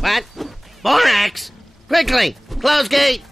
What? Boarax? Quickly! Close gate!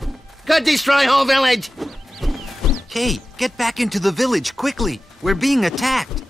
Could destroy whole village! Kate, get back into the village quickly. We're being attacked.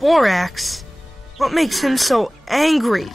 Boarax? What makes him so angry?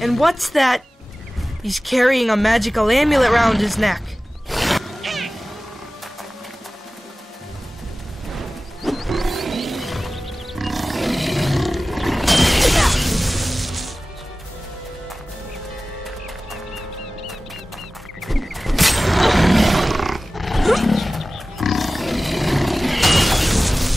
And what's that? He's carrying a magical amulet round his neck.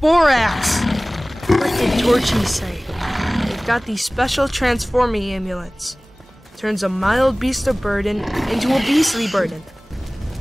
Boarax! What did Torchy say? They've got these special transforming amulets. Turns a mild beast of burden into a beastly burden.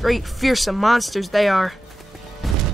Great fearsome monsters they are.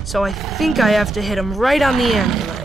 So I think I have to hit them right on the amulet.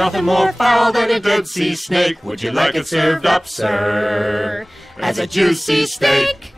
Nothing more foul than a dead sea snake. Would you like it served up, sir? As a juicy steak.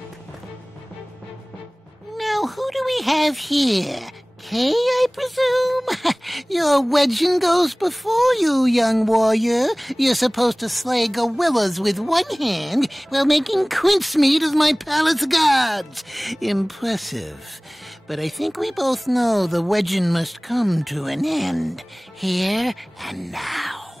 Now, who do we have here? Kay, I presume? Your wedging goes before you, young warrior. You're supposed to slay gorillas with one hand while making quince meat as my palace guards. Impressive. But I think we both know the wedging must come to an end, here and now.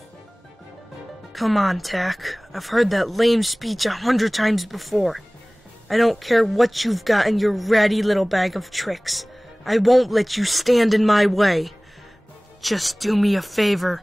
Come on, Tak. I've heard that lame speech a hundred times before. I don't care what you've got in your ratty little bag of tricks. I won't let you stand in my way. Just do me a favor.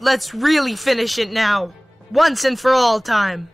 Let's really finish it now. Once and for all time.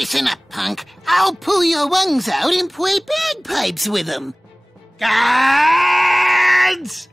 Listen up, punk. I'll pull your lungs out and play bagpipes with them. Guards!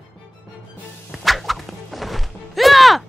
Ah!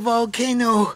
Volcano.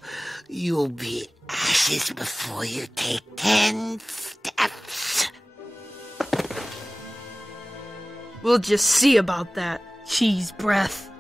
You'll be ashes before you take ten steps. We'll just see about that. Cheese breath.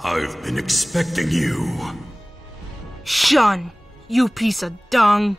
I've been expecting you. Shun, you piece of dung.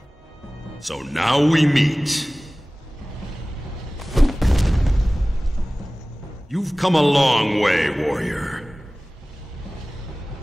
So now we meet. You've come a long way, warrior.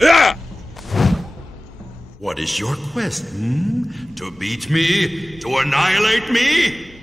Ah! What is your quest, hmm? To beat me? To annihilate me?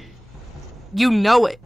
You know it.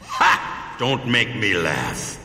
Ha! Don't make me laugh.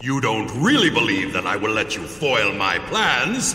You don't really believe that I will let you foil my plans?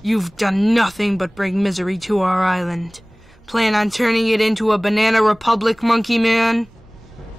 You've done nothing but bring misery to our island. Plan on turning it into a banana republic, monkey man?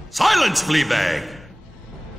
Silence, Fleabag!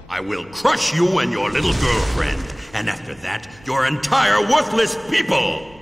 I will crush you and your little girlfriend, and after that, your entire worthless people!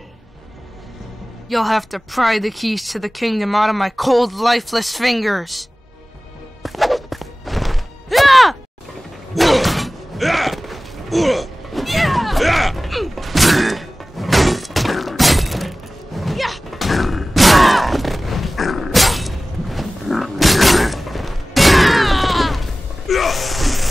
You'll have to pry the keys to the kingdom out of my cold, lifeless fingers.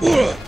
Ah!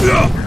You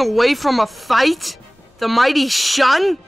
away from a fight? The mighty Shun?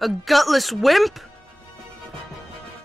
A gutless wimp?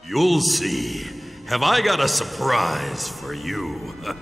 You'll see. Have I got a surprise for you?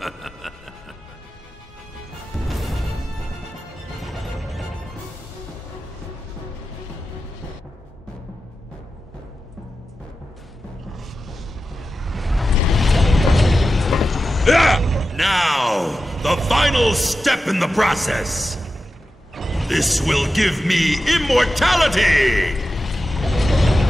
Ah! Now, the final step in the process. This will give me immortality!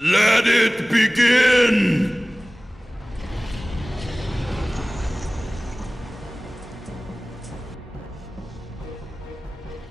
Let it begin!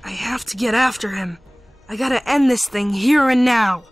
I have to get after him. I gotta end this thing here and now.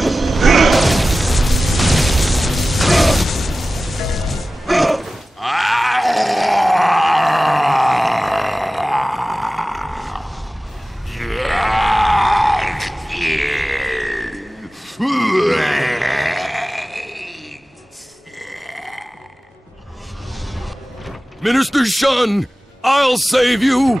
Shun, I'll save you!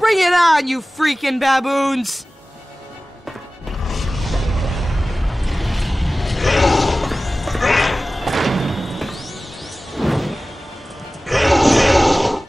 Bring it on, you freaking baboons!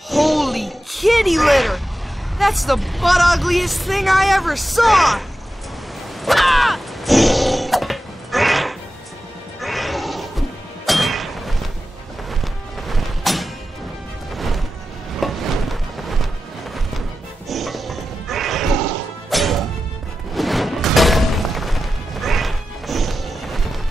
Holy kitty litter! That's the butt ugliest thing I ever saw!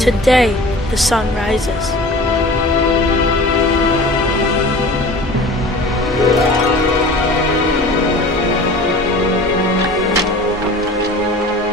Today, the sun rises.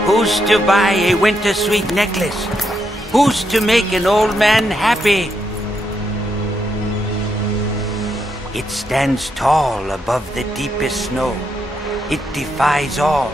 Who's to buy a winter sweet necklace? Who's to make an old man happy? It stands tall above the deepest snow. It defies all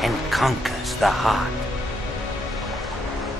and conquers the heart.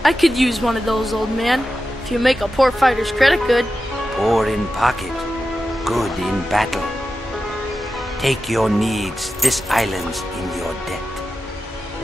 I could use one of those, old man. If you make a poor fighter's credit good. Poor in pocket, good in battle. Take your needs, this island's in your debt,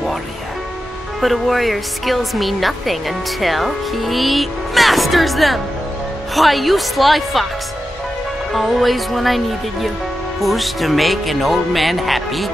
warrior. But a warrior's skills mean nothing until. He masters them! Why, you sly fox! Always when I needed you. Who's to make an old man happy?